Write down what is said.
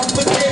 competition.